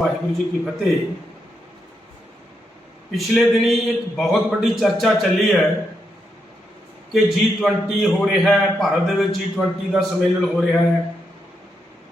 ਵਾਹਿਗੁਰੂ ਜੀ ਕੀ ਫਤਿਹ। ਪਿਛਲੇ ਦਿਨੀ ਇੱਕ ਬਹੁਤ ਵੱਡੀ ਚਰਚਾ ਚੱਲੀ ਹੈ ਕਿ G20 ਹੋ ਰਿਹਾ ਹੈ, ਭਾਰਤ ਦੇ ਵਿੱਚ G20 ਦਾ ਸੰਮੇਲਨ ਹੋ ਰਿਹਾ ਹੈ।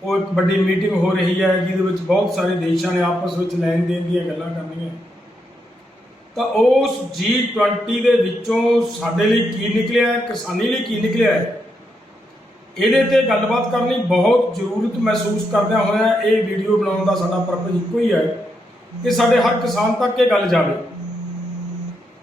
ਉਹ ਇੱਕ ਵੱਡੀ ਮੀਟਿੰਗ ਹੋ ਰਹੀ ਹੈ, ਜਿਹਦੇ ਵਿੱਚ ਬਹੁਤ ਸਾਰੇ ਦੇਸ਼ਾਂ ਨੇ ਆਪਸ ਵਿੱਚ ਲੈਣ ਦੇਣ ਦੀਆਂ ਗੱਲਾਂ ਕਰਨੀਆਂ। ਤਾਂ ਉਸ G20 ਦੇ ਵਿੱਚੋਂ ਸਾਡੇ ਲਈ ਕੀ ਨਿਕਲਿਆ, ਕਿਸਾਨੀ ਲਈ ਕੀ ਨਿਕਲਿਆ ਹੈ? ਇਹਦੇ ਤੇ ਗੱਲਬਾਤ ਕਰਨ ਲਈ ਬਹੁਤ ਜ਼ਰੂਰਤ ਮਹਿਸੂਸ ਕਰਦਿਆਂ ਹੋਇਆ ਇਹ ਵੀਡੀਓ ਬਣਾਉਣ ਦਾ ਸਾਡਾ ਪਰਪਸ ਇੱਕੋ ਹੀ ਹੈ ਕਿ ਸਾਡੇ ਹਰ ਕਿਸਾਨ ਤੱਕ ਇਹ ਗੱਲ ਜਾਵੇ।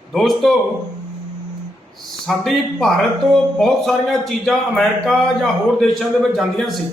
ਦੋਸਤੋ, ਸਾਡੀ ਭਾਰਤ ਤੋਂ ਬਹੁਤ ਸਾਰੀਆਂ ਚੀਜ਼ਾਂ ਅਮਰੀਕਾ ਜਾਂ ਹੋਰ ਦੇਸ਼ਾਂ ਦੇ ਵਿੱਚ ਜਾਂਦੀਆਂ ਸੀ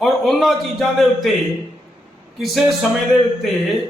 ਔਰ ਉਹਨਾਂ ਚੀਜ਼ਾਂ ਦੇ ਉੱਤੇ, ਕਿਸੇ ਸਮੇਂ ਦੇ ਉੱਤੇ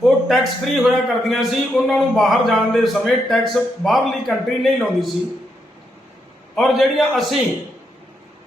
ਉਹ ਟੈਕਸ ਫ੍ਰੀ ਹੋਇਆ ਕਰਦੀਆਂ ਸੀ। ਉਹਨਾਂ ਨੂੰ ਬਾਹਰ ਜਾਣ ਦੇ ਸਮੇਂ ਟੈਕਸ ਬਾਹਰਲੀ ਕੰਟਰੀ ਨਹੀਂ ਲਾਉਂਦੀ ਸੀ। ਔਰ ਜਿਹੜੀਆਂ ਅਸੀਂ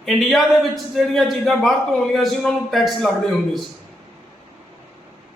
ਇੰਡੀਆ ਦੇ ਵਿੱਚ ਜਿਹੜੀਆਂ ਚੀਜ਼ਾਂ ਬਾਹਰ ਤੋਂ ਆਉਂਦੀਆਂ ਸੀ, ਉਹਨਾਂ ਨੂੰ ਟੈਕਸ ਲੱਗਦੇ ਹੁੰਦੇ ਸੀ।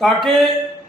ਤਾਂ ਕਿ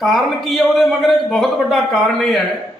ਕਾਰਨ ਕੀ ਹੈ ਉਹਦੇ ਮਗਰ ਇੱਕ ਬਹੁਤ ਵੱਡਾ ਕਾਰਨ ਇਹ ਹੈ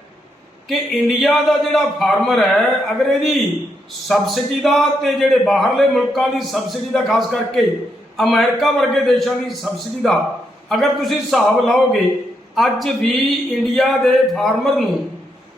ਕਿ ਇੰਡੀਆ ਦਾ ਜਿਹੜਾ ਫਾਰਮਰ ਹੈ, ਅਗਰ ਇਹਦੀ ਸਬਸਿਡੀ ਦਾ ਤੇ ਜਿਹੜੇ ਬਾਹਰਲੇ ਮੁਲਕਾਂ ਦੀ ਸਬਸਿਡੀ ਦਾ, ਖਾਸ ਕਰਕੇ ਅਮਰੀਕਾ ਵਰਗੇ ਦੇਸ਼ਾਂ ਦੀ ਸਬਸਿਡੀ ਦਾ, ਅਗਰ ਤੁਸੀਂ ਹਿਸਾਬ ਲਾਓਗੇ, ਅੱਜ ਵੀ ਇੰਡੀਆ ਦੇ ਫਾਰਮਰ ਨੂੰ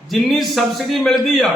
ਜਿੰਨੀ ਸਬਸਿਡੀ ਮਿਲਦੀ ਆ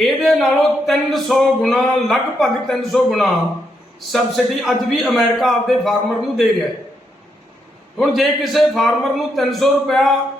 ਇਹਦੇ ਨਾਲੋਂ 300 ਗੁਣਾ, ਲਗਭਗ 300 ਗੁਣਾ ਸਬਸਿਡੀ ਅੱਜ ਵੀ ਅਮਰੀਕਾ ਆਪਦੇ ਫਾਰਮਰ ਨੂੰ ਦੇ ਰਿਹਾ ਹੈ। ਹੁਣ ਜੇ ਕਿਸੇ ਫਾਰਮਰ ਨੂੰ 300 ਰੁਪਇਆ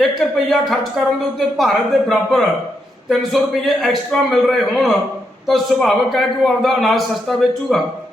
1 ਰੁਪਈਆ ਖਰਚ ਕਰਨ ਦੇ ਉੱਤੇ ਭਾਰਤ ਦੇ ਬਰਾਬਰ 300 ਰੁਪਏ ਐਕਸਟਰਾ ਮਿਲ ਰਹੇ ਹੋਣ, ਤਾਂ ਸੁਭਾਵਕ ਹੈ ਕਿ ਉਹ ਆਪਦਾ ਅਨਾਜ ਸਸਤਾ ਵੇਚੂਗਾ।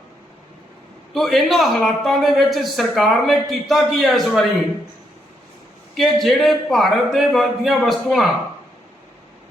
ਤੋਂ ਇਹਨਾਂ ਹਾਲਾਤਾਂ ਦੇ ਵਿੱਚ ਸਰਕਾਰ ਨੇ ਕੀਤਾ ਕੀ ਹੈ ਇਸ ਵਾਰੀ? ਕਿ ਜਿਹੜੇ ਭਾਰਤ ਦੇ ਵ- ਦੀਆਂ ਵਸਤੂਆਂ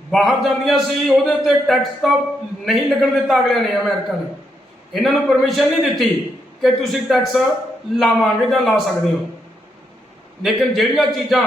ਬਾਹਰ ਜਾਂਦੀਆਂ ਸੀ, ਉਹਦੇ ਉੱਤੇ ਟੈਕਸ ਤਾਂ ਨਹੀਂ ਲੱਗਣ ਦਿੱਤਾ ਅਗਲਿਆਂ ਨੇ ਅਮਰੀਕਾ ਨੇ। ਇਹਨਾਂ ਨੂੰ ਪਰਮਿਸ਼ਨ ਨਹੀਂ ਦਿੱਤੀ ਕਿ ਤੁਸੀਂ ਟੈਕਸ ਲਾਵਾਂਗੇ ਜਾਂ ਲਾ ਸਕਦੇ ਹੋ। ਲੇਕਿਨ ਜਿਹੜੀਆਂ ਚੀਜ਼ਾਂ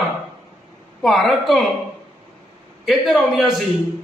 ਭਾਰਤ ਤੋਂ ਇੱਧਰ ਆਉਂਦੀਆਂ ਸੀ,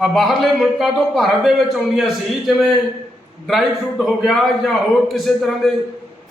ਆ ਬਾਹਰਲੇ ਮੁਲਕਾਂ ਤੋਂ ਭਾਰਤ ਦੇ ਵਿੱਚ ਆਉਂਦੀਆਂ ਸੀ, ਜਿਵੇਂ ਡਰਾਈ ਫਰੂਟ ਹੋ ਗਿਆ ਜਾਂ ਹੋਰ ਕਿਸੇ ਤਰ੍ਹਾਂ ਦੇ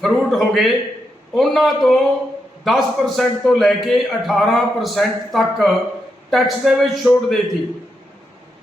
ਫਰੂਟ ਹੋ ਗਏ, ਉਹਨਾਂ ਤੋਂ 10% ਤੋਂ ਲੈ ਕੇ 18% ਤੱਕ ਟੈਕਸ ਦੇ ਵਿੱਚ ਛੋਟ ਦੇਤੀ।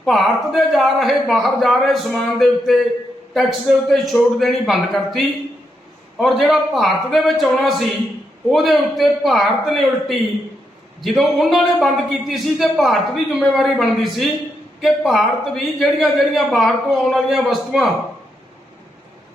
ਭਾਰਤ ਦੇ ਜਾ ਰਹੇ, ਬਾਹਰ ਜਾ ਰਹੇ ਸਮਾਨ ਦੇ ਉੱਤੇ ਟੈਕਸ ਦੇ ਉੱਤੇ ਛੋਟ ਦੇਣੀ ਬੰਦ ਕਰਤੀ। ਔਰ ਜਿਹੜਾ ਭਾਰਤ ਦੇ ਵਿੱਚ ਆਉਣਾ ਸੀ, ਉਹਦੇ ਉੱਤੇ ਭਾਰਤ ਨੇ ਉਲਟੀ ਜਦੋਂ ਉਹਨਾਂ ਨੇ ਬੰਦ ਕੀਤੀ ਸੀ ਤੇ ਭਾਰਤ ਦੀ ਜ਼ਿੰਮੇਵਾਰੀ ਬਣਦੀ ਸੀ ਕਿ ਭਾਰਤ ਵੀ ਜਿਹੜੀਆਂ ਜਿਹੜੀਆਂ ਬਾਹਰ ਤੋਂ ਆਉਣ ਵਾਲੀਆਂ ਵਸਤੂਆਂ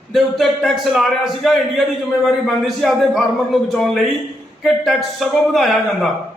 ਦੇ ਉੱਤੇ ਟੈਕਸ ਲਾ ਰਿਹਾ ਸੀਗਾ, ਇੰਡੀਆ ਦੀ ਜ਼ਿੰਮੇਵਾਰੀ ਬਣਦੀ ਸੀ ਆਪਦੇ ਫਾਰਮਰ ਨੂੰ ਬਚਾਉਣ ਲਈ ਕਿ ਟੈਕਸ ਸਗੋਂ ਵਧਾਇਆ ਜਾਂਦਾ।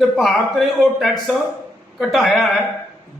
ਤੇ ਭਾਰਤ ਨੇ ਉਹ ਟੈਕਸ ਘਟਾਇਆ ਹੈ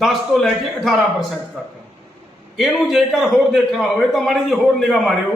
10 ਤੋਂ ਲੈ ਕੇ 18% ਤੱਕ। ਇਹਨੂੰ ਜੇਕਰ ਹੋਰ ਦੇਖਣਾ ਹੋਵੇ ਤਾਂ ਮਾੜੀ ਜੀ ਹੋਰ ਨਿਗਾਹ ਮਾਰਿਓ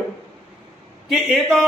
ਕਿ ਇਹ ਤਾਂ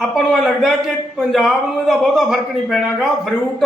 ਆਪਾਂ ਨੂੰ ਇਹ ਲੱਗਦਾ ਕਿ ਪੰਜਾਬ ਨੂੰ ਇਹਦਾ ਬਹੁਤਾ ਫ਼ਰਕ ਨਹੀਂ ਪੈਣਾਗਾ। ਫਰੂਟ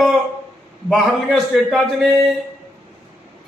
ਬਾਹਰਲੀਆਂ ਸਟੇਟਾਂ 'ਚ ਨੇ।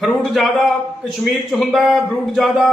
ਫਰੂਟ ਜ਼ਿਆਦਾ ਕਸ਼ਮੀਰ 'ਚ ਹੁੰਦਾ ਹੈ ਫਰੂਟ ਜ਼ਿਆਦਾ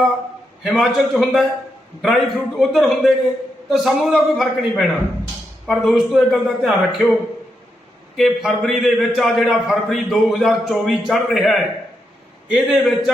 ਹਿਮਾਚਲ 'ਚ ਹੁੰਦਾ ਹੈ ਡਰਾਈ ਫਰੂਟ ਉਧਰ ਹੁੰਦੇ ਨੇ, ਤਾਂ ਸਾਨੂੰ ਉਹਦਾ ਕੋਈ ਫ਼ਰਕ ਨਹੀਂ ਪੈਣਾ। ਪਰ ਦੋਸਤੋ, ਇੱਕ ਗੱਲ ਦਾ ਧਿਆਨ ਰੱਖਿਓ ਕਿ ਫਰਵਰੀ ਦੇ ਵਿੱਚ ਆ ਜਿਹੜਾ ਫਰਵਰੀ 2024 ਚੱਲ ਰਿਹਾ ਹੈ, ਇਹਦੇ ਵਿੱਚ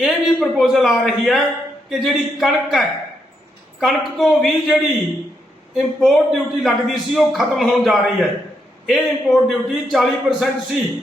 ਇਹ ਵੀ ਪ੍ਰਪੋਜ਼ਲ ਆ ਰਹੀ ਹੈ ਕਿ ਜਿਹੜੀ ਕਣਕ ਹੈ, ਕਣਕ ਤੋਂ ਵੀ ਜਿਹੜੀ ਇੰਪੋਰਟ ਡਿਊਟੀ ਲੱਗਦੀ ਸੀ, ਉਹ ਖਤਮ ਹੋਣ ਜਾ ਰਹੀ ਹੈ। ਇਹ ਇੰਪੋਰਟ ਡਿਊਟੀ 40% ਸੀ।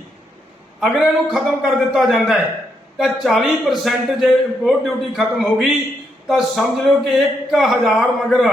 ਅਗਰ ਇਹਨੂੰ ਖਤਮ ਕਰ ਦਿੱਤਾ ਜਾਂਦਾ ਹੈ, ਤਾਂ 40% ਜੇ ਇੰਪੋਰਟ ਡਿਊਟੀ ਖਤਮ ਹੋ ਗਈ, ਤਾਂ ਸਮਝ ਲਓ ਕਿ 1000 ਮਗਰ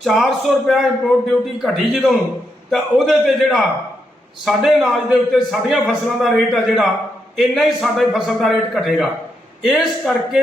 400 ਰੁਪਇਆ ਇੰਪੋਰਟ ਡਿਊਟੀ ਘਟੀ ਜਦੋਂ, ਤਾਂ ਉਹਦੇ ਤੇ ਜਿਹੜਾ ਸਾਡੇ ਅਨਾਜ ਦੇ ਉੱਤੇ ਸਾਡੀਆਂ ਫਸਲਾਂ ਦਾ ਰੇਟ ਆ ਜਿਹੜਾ, ਇੰਨਾ ਹੀ ਸਾਡੇ ਫਸਲ ਦਾ ਰੇਟ ਘਟੇਗਾ। ਇਸ ਕਰਕੇ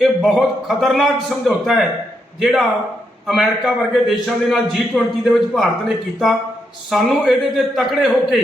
ਇਹ ਬਹੁਤ ਖਤਰਨਾਕ ਸਮਝੌਤਾ ਹੈ, ਜਿਹੜਾ ਅਮਰੀਕਾ ਵਰਗੇ ਦੇਸ਼ਾਂ ਦੇ ਨਾਲ G20 ਦੇ ਵਿੱਚ ਭਾਰਤ ਨੇ ਕੀਤਾ। ਸਾਨੂੰ ਇਹਦੇ ਤੇ ਤਕੜੇ ਹੋ ਕੇ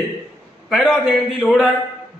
ਪਹਿਰਾ ਦੇਣ ਦੀ ਲੋੜ ਹੈ,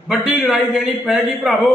ਵੱਡੀ ਲੜਾਈ ਦੇਣੀ ਪੈਗੀ ਭਰਾਵੋ।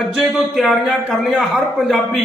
ਅੱਜੇ ਤੋਂ ਤਿਆਰੀਆਂ ਕਰਨੀਆਂ ਹਰ ਪੰਜਾਬੀ,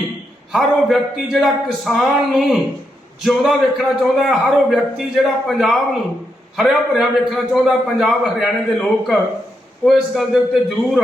ਹਰ ਉਹ ਵਿਅਕਤੀ ਜਿਹੜਾ ਕਿਸਾਨ ਨੂੰ ਜਿਉਂਦਾ ਵੇਖਣਾ ਚਾਹੁੰਦਾ ਹੈ, ਹਰ ਉਹ ਵਿਅਕਤੀ ਜਿਹੜਾ ਪੰਜਾਬ ਨੂੰ ਹਰਿਆ ਭਰਿਆ ਵੇਖਣਾ ਚਾਹੁੰਦਾ ਪੰਜਾਬ, ਹਰਿਆਣੇ ਦੇ ਲੋਕ, ਉਹ ਇਸ ਗੱਲ ਦੇ ਉੱਤੇ ਜ਼ਰੂਰ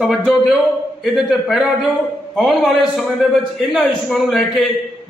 ਤਵੱਜੋ ਦਿਓ, ਇਹਦੇ ਤੇ ਪਹਿਰਾ ਦਿਓ। ਆਉਣ ਵਾਲੇ ਸਮੇਂ ਦੇ ਵਿੱਚ ਇਹਨਾਂ ਇਸ਼ੂਆਂ ਨੂੰ ਲੈ ਕੇ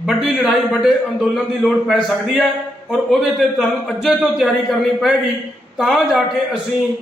ਵੱਡੀ ਲੜਾਈ, ਵੱਡੇ ਅੰਦੋਲਨ ਦੀ ਲੋੜ ਪੈ ਸਕਦੀ ਹੈ ਔਰ ਉਹਦੇ ਤੇ ਤੁਹਾਨੂੰ ਅੱਜੇ ਤੋਂ ਤਿਆਰੀ ਕਰਨੀ ਪਏਗੀ, ਤਾਂ ਜਾ ਕੇ ਅਸੀਂ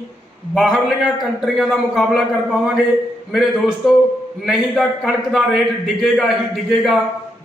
ਬਾਹਰਲੀਆਂ ਕੰਟਰੀਆਂ ਦਾ ਮੁਕਾਬਲਾ ਕਰ ਪਾਵਾਂਗੇ। ਮੇਰੇ ਦੋਸਤੋ, ਨਹੀਂ ਤਾਂ ਕਣਕ ਦਾ ਰੇਟ ਡਿੱਗੇਗਾ ਹੀ ਡਿੱਗੇਗਾ।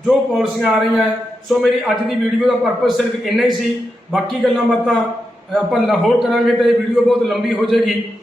ਜੋ ਪਾਲਿਸੀਆਂ ਆ ਰਹੀਆਂ ਸੋ ਮੇਰੀ ਅੱਜ ਦੀ ਵੀਡੀਓ ਦਾ ਪਰਪਸ ਸਿਰਫ ਇੰਨਾ ਹੀ ਸੀ। ਬਾਕੀ ਗੱਲਾਂ ਬਾਤਾਂ ਆਪਾਂ ਹੋਰ ਕਰਾਂਗੇ ਤਾਂ ਇਹ ਵੀਡੀਓ ਬਹੁਤ ਲੰਬੀ ਹੋ ਜਾਏਗੀ।